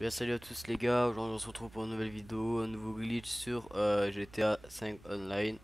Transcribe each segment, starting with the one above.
Bien salut à tous les gars, aujourd'hui on se retrouve pour une nouvelle vidéo, un nouveau glitch sur euh, GTA 5 Online.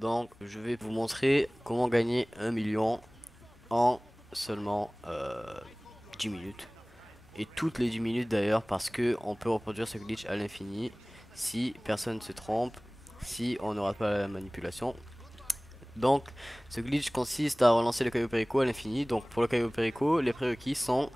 Donc je vais vous montrer comment gagner un million en seulement euh, 10 minutes. Et toutes les 10 minutes d'ailleurs parce que on peut reproduire ce glitch à l'infini si personne ne se trompe, si on n'aura pas la manipulation. Donc ce glitch consiste à relancer le caillou Perico à l'infini. Donc pour le caillou Perico, les prérequis sont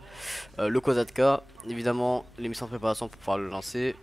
euh, le Kozatka, évidemment les missions de préparation pour pouvoir le lancer,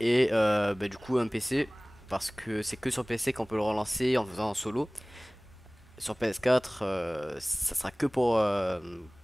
et euh, bah, du coup un PC, parce que c'est que sur PC qu'on peut le relancer en faisant en solo. Sur PS4, euh, ça sera que pour,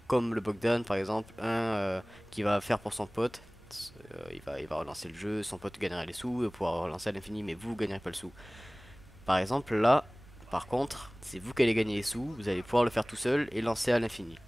comme le Bogdan par exemple, un qui va faire pour son pote. il, va, il va relancer le jeu, son pote gagnera les sous, pouvoir relancer à l'infini, mais vous gagnerez pas le sou. Par exemple là, par contre, c'est vous qui allez gagner les sous, vous allez pouvoir le faire tout seul et lancer à l'infini.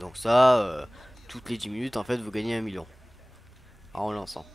Donc ça, euh, toutes les 10 minutes, en fait, vous gagnez un million. En lançant,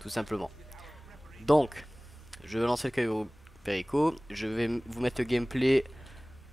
tout simplement. Donc, je vais lancer le caillou Perico. Je vais vous mettre le gameplay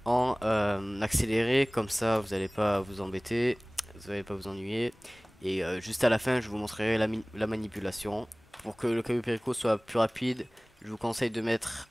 en euh, accéléré, comme ça vous n'allez pas vous embêter, vous n'allez pas vous ennuyer. Et euh, juste à la fin, je vous montrerai la, la manipulation. Pour que le caillou Perico soit plus rapide, je vous conseille de mettre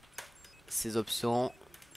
ces options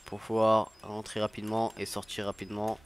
pour pouvoir rentrer rapidement et sortir rapidement.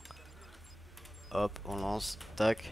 Hop, on lance, tac.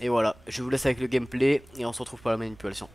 Et voilà, je vous laisse avec le gameplay et on se retrouve pour la manipulation.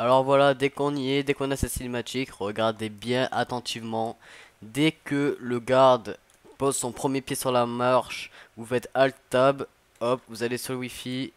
Alors voilà, dès qu'on y est, dès qu'on a cette cinématique, regardez bien attentivement. Dès que le garde pose son premier pied sur la marche, vous faites Alt Tab, hop, vous allez sur le Wi-Fi,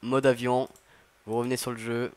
mode avion, vous revenez sur le jeu.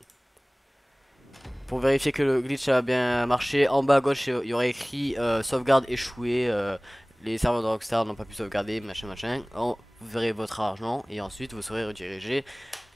Pour vérifier que le glitch a bien marché, en bas à gauche, il y aurait écrit euh, sauvegarde échouée. Euh, les serveurs de Rockstar n'ont pas pu sauvegarder, machin machin. vous verrez votre argent et ensuite vous serez redirigé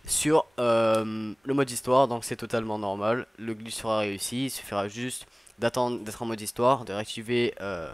sur euh, le mode histoire, donc c'est totalement normal. Le glitch sera réussi, il suffira juste d'attendre d'être en mode histoire, de réactiver euh,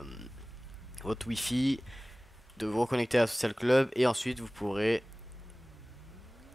votre wifi, de vous reconnecter à Social Club et ensuite vous pourrez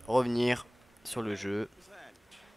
revenir sur le jeu,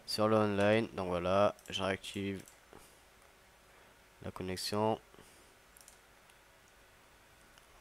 sur le online. Donc voilà, je réactive la connexion.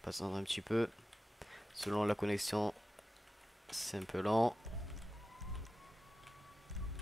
Passons un petit peu. Selon la connexion, c'est un peu lent.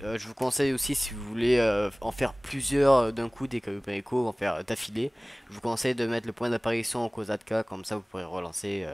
Euh, je vous conseille aussi si vous voulez euh, en faire plusieurs euh, d'un coup des Echo, en faire d'affilée. Je vous conseille de mettre le point d'apparition en Kozatka, comme ça vous pourrez relancer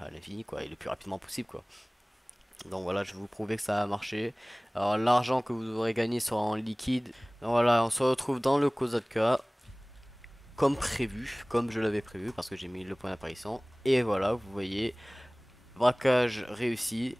à l'infini quoi, et le plus rapidement possible quoi. Donc voilà, je vais vous prouver que ça a marché. Alors l'argent que vous aurez gagné sera en liquide. Donc voilà, on se retrouve dans le Kozatka comme prévu, comme je l'avais prévu parce que j'ai mis le point d'apparition. Et voilà, vous voyez, braquage réussi.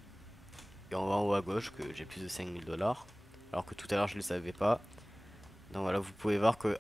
Et on va en haut à gauche que j'ai plus de 5000 dollars alors que tout à l'heure je ne le savais pas. Donc voilà, vous pouvez voir que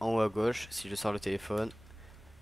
en haut à gauche, si je sors le téléphone,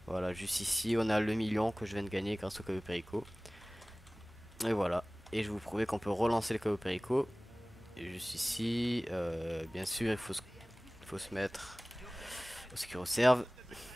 voilà, juste ici, on a le million que je viens de gagner grâce au caillou Perico. Et voilà, et je vous prouver qu'on peut relancer le caillou Perico. Et juste ici, euh, bien sûr, il faut se, faut se mettre au ce qui reserve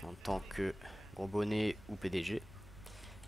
en tant que gros bonnet ou PDG.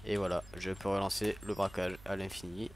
Et voilà, je peux relancer le braquage à l'infini.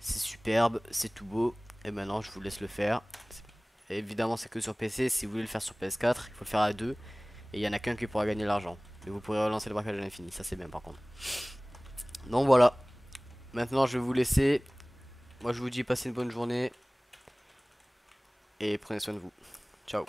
C'est superbe, c'est tout beau. Et maintenant, je vous laisse le faire. évidemment, c'est que sur PC. Si vous voulez le faire sur PS4, il faut le faire à deux. Et il y en a qu'un qui pourra gagner l'argent. Mais vous pourrez relancer le braquage à l'infini. Ça, c'est bien par contre. Donc voilà. Maintenant, je vais vous laisser. Moi, je vous dis passez une bonne journée. Et prenez soin de vous. Ciao.